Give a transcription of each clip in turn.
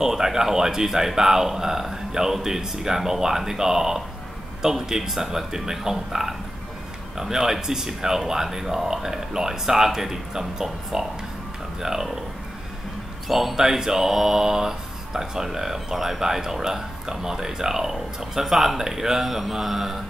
Hello，大家好，我係豬仔包。誒、有段時間冇玩呢、個《刀劍神域奪命空彈》。咁因為之前喺度玩呢、個誒、萊莎嘅煉金工坊，咁就放低咗大概兩個禮拜度啦。咁我哋就重新翻嚟啦。咁啊，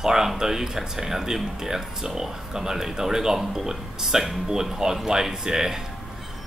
可能對於劇情有啲唔記得咗，咁啊嚟到呢個門城門捍衛者。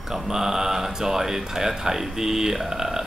咁啊，再睇一睇啲誒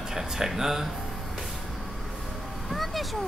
劇情啦。なんでしょう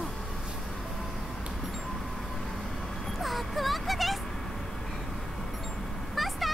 ワクワクですマスター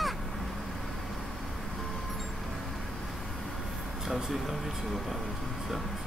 首先，今啲全部擺喺張相上。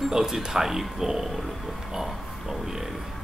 呢個好似睇過嘞喎，哦，冇嘢嘅。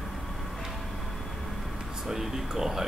所以呢個係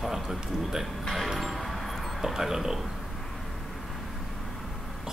可能佢固定係讀喺嗰度，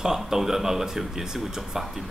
可能到咗某個條件先會觸發啲咩。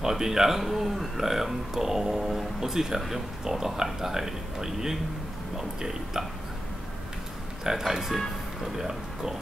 外邊有兩個，好似其實一個都係，但係我已經唔係好記得，睇一睇先，嗰度有個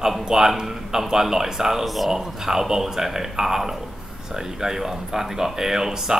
暗慣暗慣萊莎嗰個跑步就係 R，所以而家要暗翻呢個 L 三。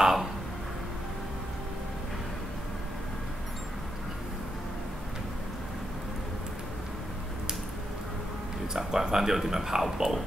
要習慣翻呢度點樣跑步。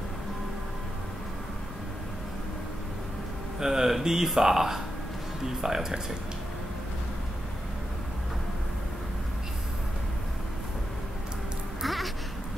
誒 Liva，Liva 有劇情。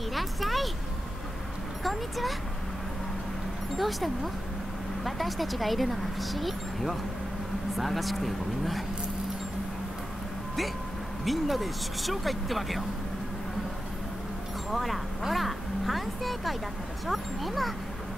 いらっしゃい。こんにちは。どうしたの？私たちがいるのが不思議。よ騒がしくてごめんな。でみんなで祝勝会ってわけよ。ほらほら反省会だったでしょ。でも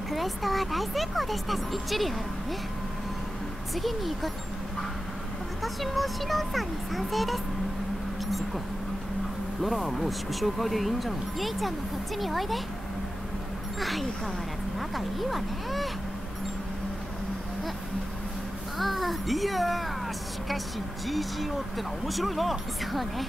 クエストは大成功でした一理あるわね。次に行こ私もシノンさんに賛成です。そっかならもう祝勝会でいいんじゃない？ゆいちゃんもこっちにおいで。相変わらず仲いいわね。えああ。いやーしかし GGO ってのは面白いな。そうね。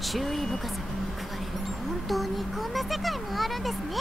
注意深さが報われる本当にこんな世界もあるんですね。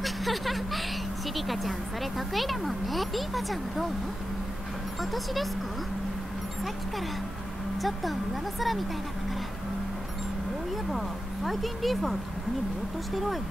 シリカちゃんそれ得意だもんね。リーファちゃんはどう私ですか？さっきからちょっと上の空みたいだった最近リーファーたまにぼーっとしてるわよね。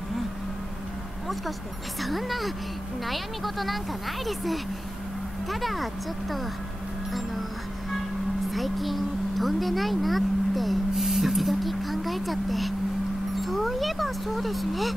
もしかして。そんな悩み事なんかないです。ただちょっとあの最近飛んでないなって時々考えちゃって。そういえばそうですね。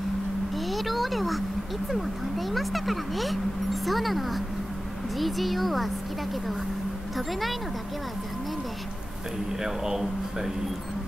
ALO ではいつも飛んでいましたからね。そうなの。GGO は好きだけど飛べないのだけは残念で。ALO 飛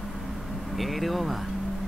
ALO は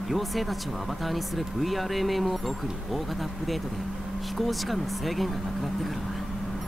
妖精たちをアバターにする VRMM を特に大型アップデートで飛行時間の制限がなくなってからは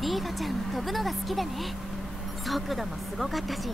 リーファちゃんは飛ぶのが好きでね。速度もすごかったし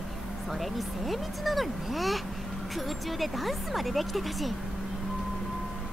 それに精密なのよね。空中でダンスまでできてたし。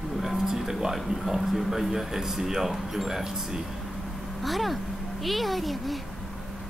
UFG 的話如何要不要一起使用 UFC？あらいいアイディアね。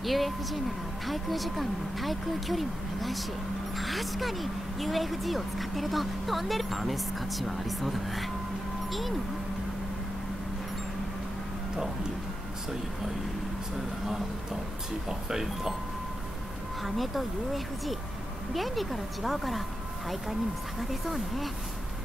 UFG なら滞空時間も滞空距離も長いし確かに UFG を使ってると飛んでる。試す価値はありそうだな。いいの？當然，雖然係雖然可能同翅膀飛唔同，羽と UFG 原理から違うから体感にも差が出そうね。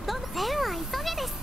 どんどん善は急げです。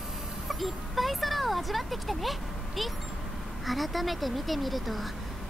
いっぱい空を味わってきてね。リ改めて見てみると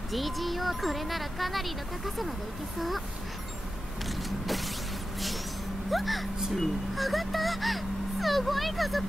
GGO これならかなりの高さまで行けそう。超上がったすごい加速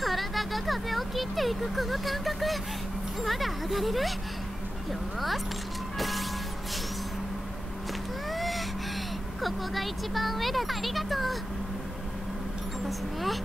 体が風を切っていくこの感覚。まだ上がれる？よし。あーここが一番上だ。ありがとう。私ね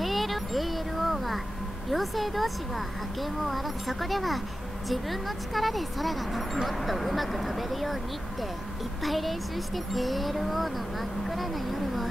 AL ALO は妖精同士が覇権を争う。そこでは自分の力で空がもっとうまく飛べるようにっていっぱい練習して ALO の真っ暗な夜をあ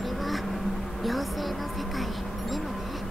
れは？妖精の世界。でもね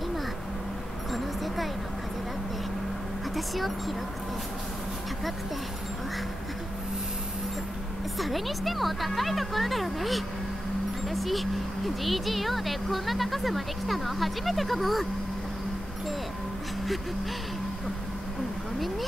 今この世界の風だって私を広くて高くてそそれにしても高い。ところだよね私 GGO でこんな高さまで来たの初めてかもってめんね。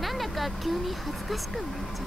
なんだか急に恥ずかしくなっちゃっ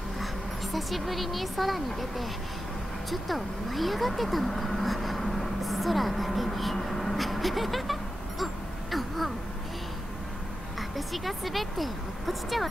た。久しぶりに空に出てちょっと舞い上がってたのかも。空だけに私が滑って落っこちちゃう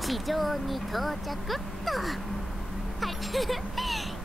地上に到着っと。は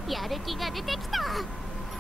い。やる気が出てきた。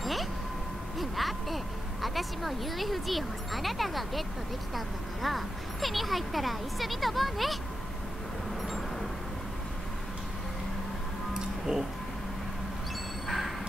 え？だって私も UFG をあなたがゲットできたんだから手に入ったら一緒に飛ぼうね好。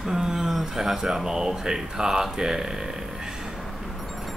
嗯，睇下仲有冇其他嘅劇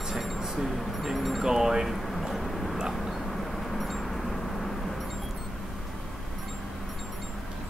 情先，應該冇啦。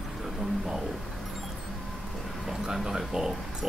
呢度都冇，房間都係嗰個，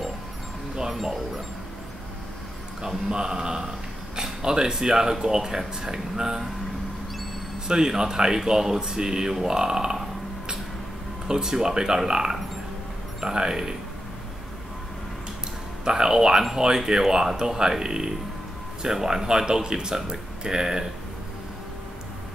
應該冇啦。咁啊，我哋試下去過劇情啦。雖然我睇過，好似話好似話比較難嘅，但係但係我玩開嘅話都係即係玩開刀劍神域嘅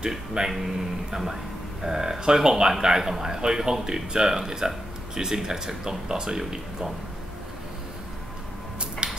奪命啊唔係誒虛空幻界同埋虛空斷章，其實主線劇情都唔多需要練功，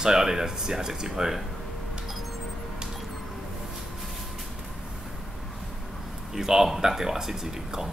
所以我哋就試下直接去。如果唔得嘅話，先至練功。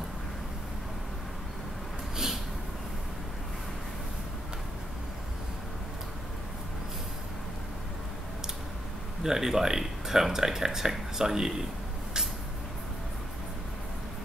因為呢個係強制劇情，所以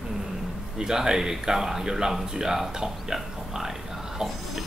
嗯而家係夾硬要楞住阿同人同埋阿紅月。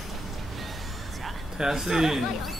睇下先，こ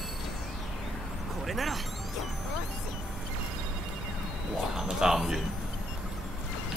れなら。哇行到咁遠，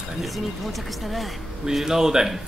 緊要無事に到着したな。Reloading。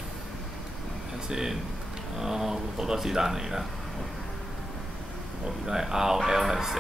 睇下先，哦好多子彈嚟啦。我而家係 R L 係射。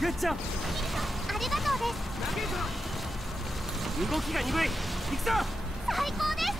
グッジョブ。ありがとうです。動きが鈍い行くぞ最高です。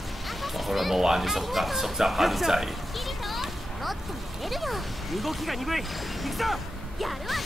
我好耐冇玩啲熟習熟習下啲掣。キリトもっとやれるよ動きが鈍い。行くぞやるわね。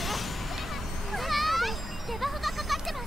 うわーデバフがかかってます。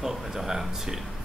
好，佢就向前。見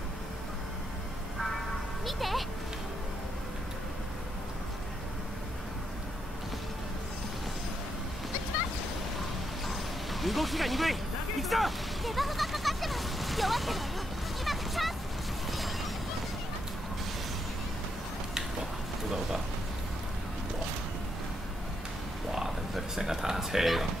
成架坦克車咁。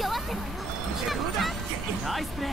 弱ってるわよ。ナイスプレ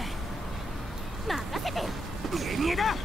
任せてよ。ー見えだ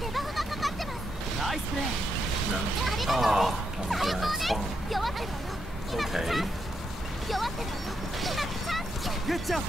デバフがかかってますナイスプレーありがとう啊，です最高です衝弱ってよ。今がチャン，OK，ス弱ってよ。今がチャンスグッジョブ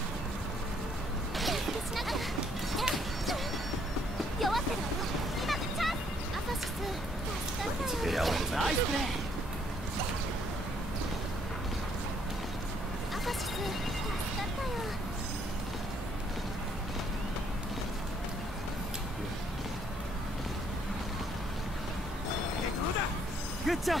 グッチャブ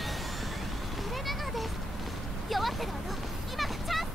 レナノです。弱ってるわよ今がチャンス。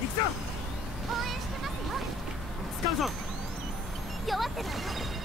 行くぞ。応援してますよ。使うぞ弱ってるわよ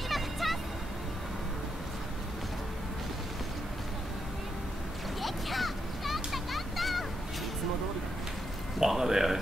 今がチャンス。激化勝った勝ったいつも通りだバカだよあれ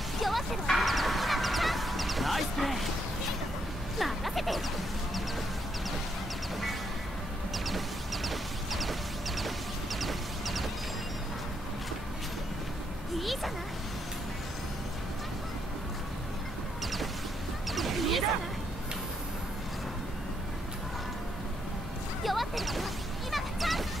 弱ってるわよ今がチャンス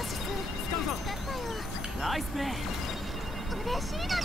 アサシス使うぞだったよナイスプレー嬉しいのです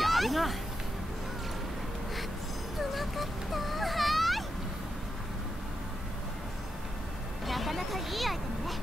やるなうまかったはいなかなかいいアイテムね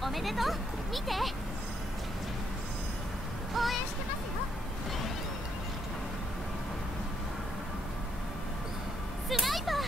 おめでとう見て応援してますよスナイパーあっ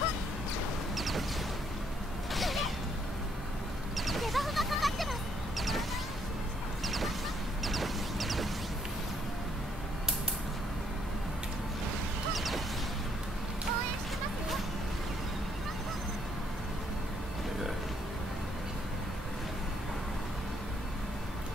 あっ手バフがかかってます応援してますよ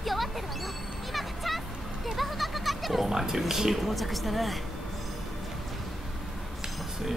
弱ってるわよ今がチャンス手バフがかかってโอ้ しようすい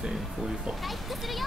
せん。こういう。回復するよ。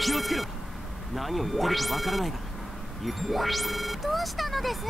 気をつけろ。何を言ってるかわからないが。ゆどうしたのです？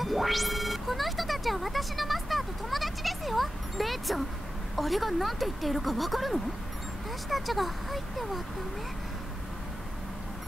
この人たちは私のマスターと友達ですよ。レイちゃんあれが何て言っているかわかるの？私たちが入ってはダ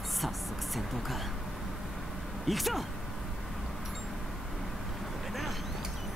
早速戦闘か。行くぞ！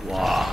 わあ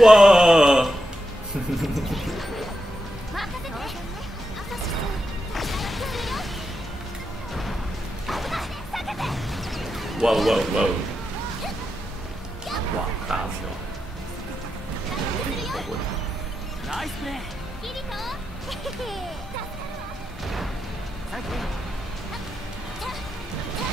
Whoa!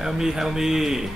Help me, help me.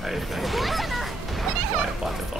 I think. Why wonderful.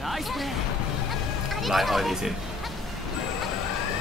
Nice play. Light in.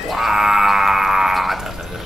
Wow.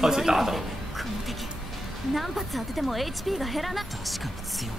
開始打到。この敵何発当てても HP が減らない確かに強い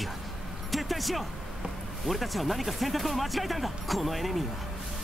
いや撤退しよう俺たちは何か選択を間違えたんだこのエネミーは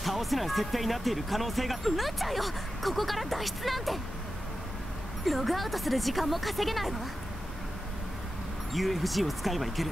倒せない設定になっている可能性が無茶よここから脱出なんてログアウトする時間も稼げないわ UFG を使えばいける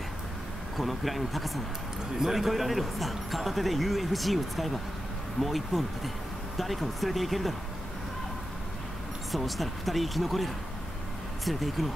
このくらいの高さなら乗り越えられるはずだ片手で。UFG を使えばもう一方の手で。誰かを連れて行けるだろうそうしたら二人生き残れる。連れて行くのは。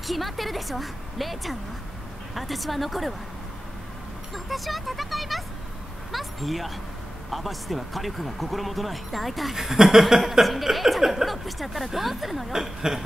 決まってるでしょレイちゃんよ私は残るわ。私は戦います。マスいやアバシスでは火力が心もとない。大体。あんたが死んでレイちゃんがドロップしちゃったらどうするのよ。それに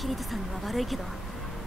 キリトさんには悪いけど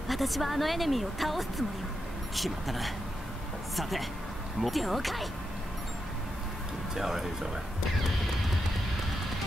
私はあのエネミーを倒すつもりよ。決まったな。さてもう。了解。之後咧要做咩？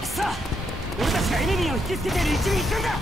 さあ俺たちがエネミーを引きつけている位置に行くんだ。行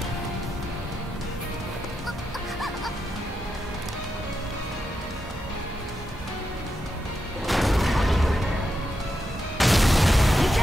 け。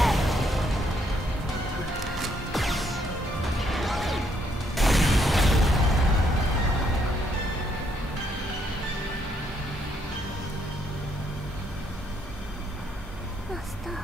マスター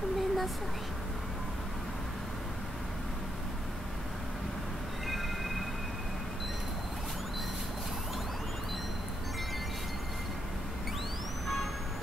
ごめんなさい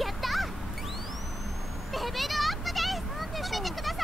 やったレベルアップです褒めてください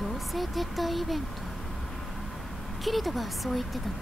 強制撤退イベント。キリトがそう言ってたの。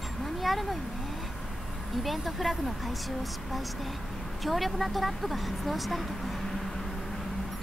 たまにあるのよね。イベントフラグの回収を失敗して強力なトラップが発動したりとか。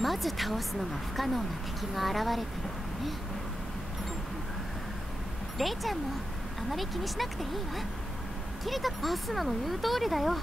まず倒すのが不可能な敵が現れたりとかね。レイちゃんもあまり気にしなくていいわ。キリトアスナの言う通りだよ。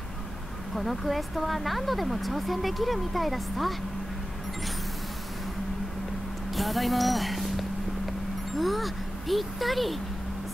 このクエストは何度でも挑戦できるみたいだしさ。ただいま。うわぴったり。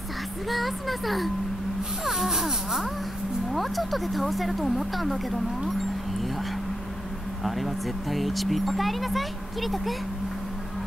さすがアスナさん。ああもうちょっとで倒せると思ったんだけどな。いやあれは絶対 HP おかえりなさいキリト君。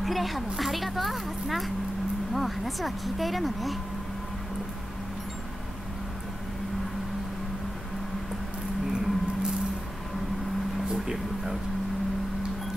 クレハもありがとうアスナ。もう話は聞いているのね。嗯，好險啊！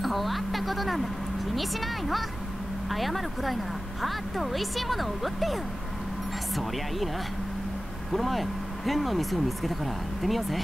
終わったことなんだから。気にしないの。謝るくらいならパーッと美味しいものをおごってよ。そりゃいいな。この前変な店を見つけたから行ってみようぜ。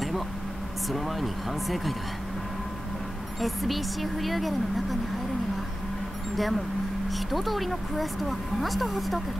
でもその前に反省会だ。SBC フリューゲルの中に入るにはでも一通りのクエストはこなしたはずだけど。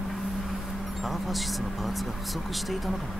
アーファシスのパーツが不足していたのかな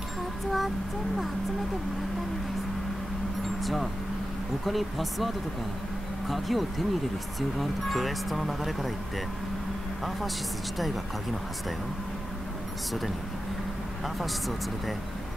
パーツは全部集めてもらったんです。じゃあ他にパスワードとか鍵を手に入れる必要があるとクエストの流れから言ってアファシス自体が鍵のはずだよ。すでにアファシスを連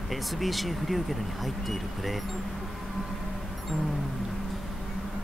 れて SBC フリューゲルに入っているプレイ。うん。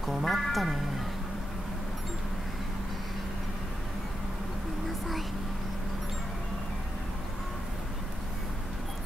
困ったね。ごめんなさい。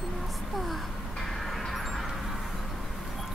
マスター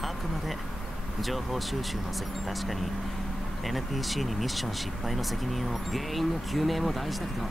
あくまで情報収集の責確かに NPC にミッション失敗の責任を。原因の究明も大事だけど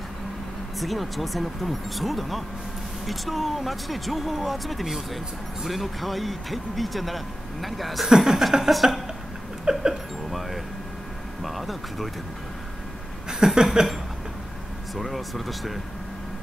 次の挑戦のことも。そうだな。一度街で情報を集めてみようぜ。俺の可愛いタイプ B ちゃんなら何か知ってるかもし。お前まだ口説いてんのか？それはそれとして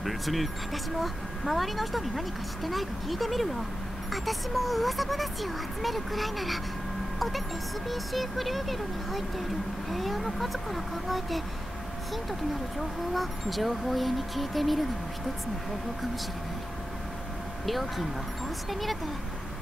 別に。私も周りの人に何か知ってないか聞いてみるよ。私も噂話を集めるくらいなら SBC フリューゲルに入っているプレイヤーの数から考えてヒントとなる情報は情報屋に聞いてみるのも一つの方法かもしれない。料金は？こうしてみると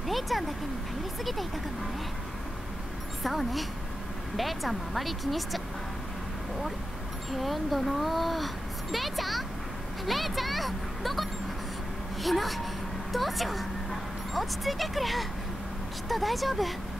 レイちゃんだけに頼りすぎていたかもね。そうね。レイちゃんもあまり気にしちゃ。あれ？変だな。レイちゃん？レイちゃん？どこ？いないどうしよう。落ち着いてくれ。きっと大丈夫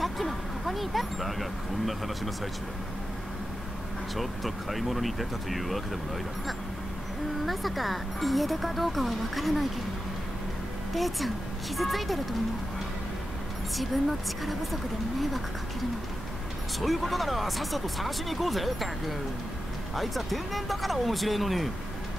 さっきまでここにいた。だがこんな話の最中だ。ちょっと買い物に出たというわけでもないだろまさか家出かどうかはわからないけどレイちゃん傷ついてると思う。自分の力不足で迷惑かけるの。そういうことならさっさと探しに行こうぜタクあいつは天然だから面白いのに。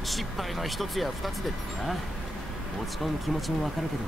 失敗の一つや二つで。ああ落ち込む気持ちもわかるけど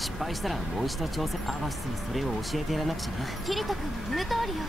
失敗したらもう一度挑戦アバシスにそれを教えてやらなくちゃな。キリト君の言う通りよ。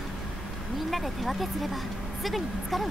みんなで手分けすればすぐに見つかるわ。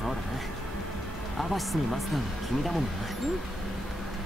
そうだな。アバシスのマスターは君だもんな。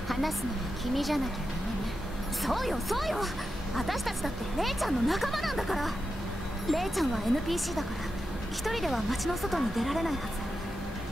話すのは君じゃなきゃダメね。そうよそうよ。私たちだってレイちゃんの仲間なんだから。レイちゃんは NPC だから一人では町の外に出られないはず。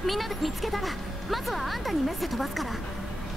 みんなで見つけたらまずはあんたにメッセ飛ばすから。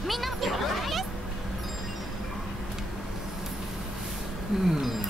みんなも了解です。這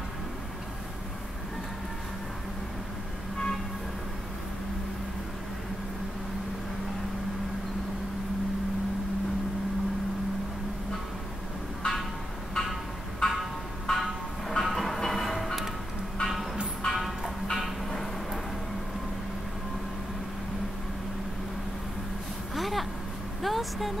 したの？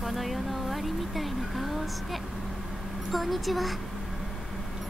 この世の終わりみたいな顔をして。こんにちは。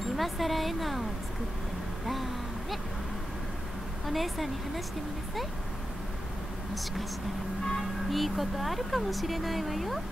今さら笑顔を作ってもダメお姉さんに話してみなさい。もしかしたらいいことあるかもしれないわよ。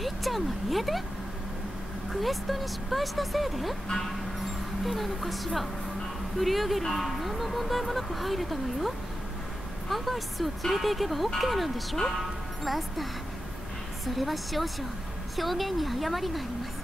レイちゃんが家で？クエストに失敗したせいで？なんでなのかしら。フリューゲルには何の問題もなく入れたわよアバイスを連れて行けば OK なんでしょ？マスターそれは少々表現に誤りがあります。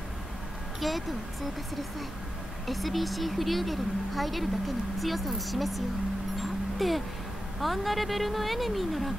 ゲートを通過する際 SBC フリューゲルに入れるだけの強さを示すよう。だってあんなレベルのエネミーなら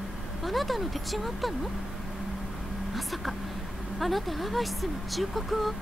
あなたの手違ったの？まさかあなたアバシスの忠告をは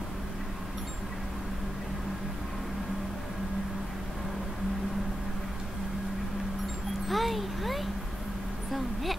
いはいそうね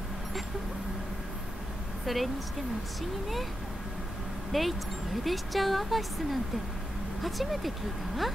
それにしても不思議ね。レイチ家出しちゃうアバシスなんて初めて聞いたわ。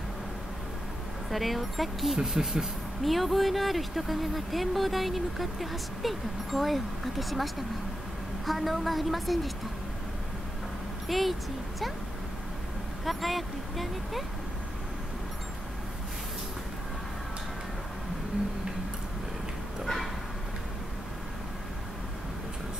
それをさっき 見覚えのある人影が展望台に向かって走っていたの声をおかけしましたが反応がありませんでした。デイジーちゃんか早く行ってあげてえーっと、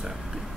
全部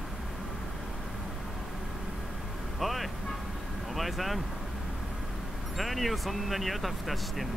おいお前さん何をそんなにあたふたしてんだ。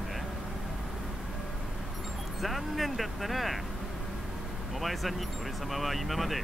残念だったな。お前さんに俺様は今まで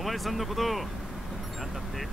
お前さんのことをなんだって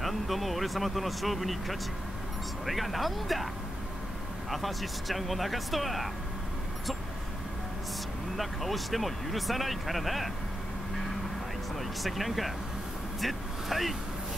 何度も俺様との勝負に勝ちそれがなんだ。アファシスちゃんを泣かすとは。そそんな顔しても許さないからな。あいつの行き先なんか絶対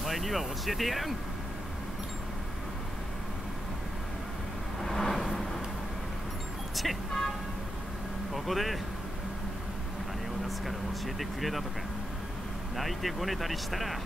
お前には教えてやらん。こで金を出すから教えてくれだとか泣いてごねたりしたら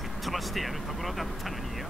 ぶっ飛ばしてやるところだったのによ、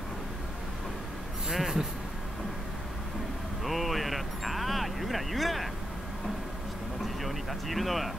ええ。どうやらああ言うな言うな。人の事情に立ち入るのは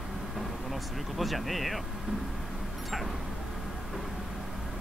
男のすることじゃねえよ。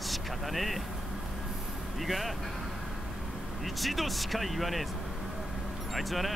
仕方ねえ。いいか？一度しか言わねえぞ。あいつはな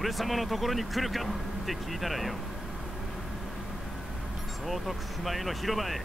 俺様のところに来るかって聞いたらよ。総督府前の広場へ。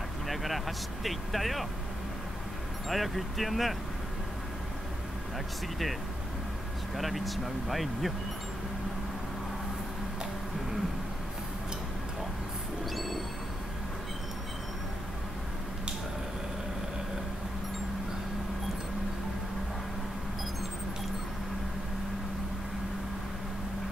泣きながら走っていったよ。早く行ってやんな。泣きすぎて干からびちまう前によ。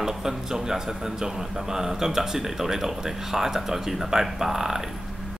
六分鐘、廿七分鐘啦。咁啊，今集先嚟到呢度，我哋下一集再見啦，拜拜。